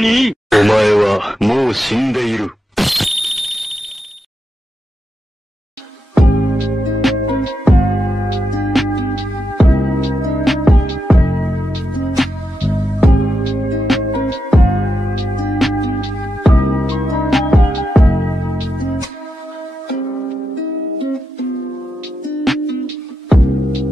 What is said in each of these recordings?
にお前はもう死んでいる。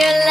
your life.